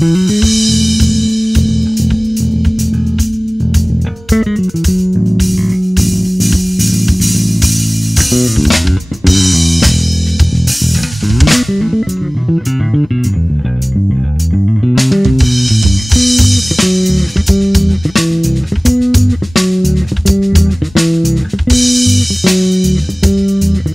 Mm-hmm.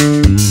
Mm-hmm.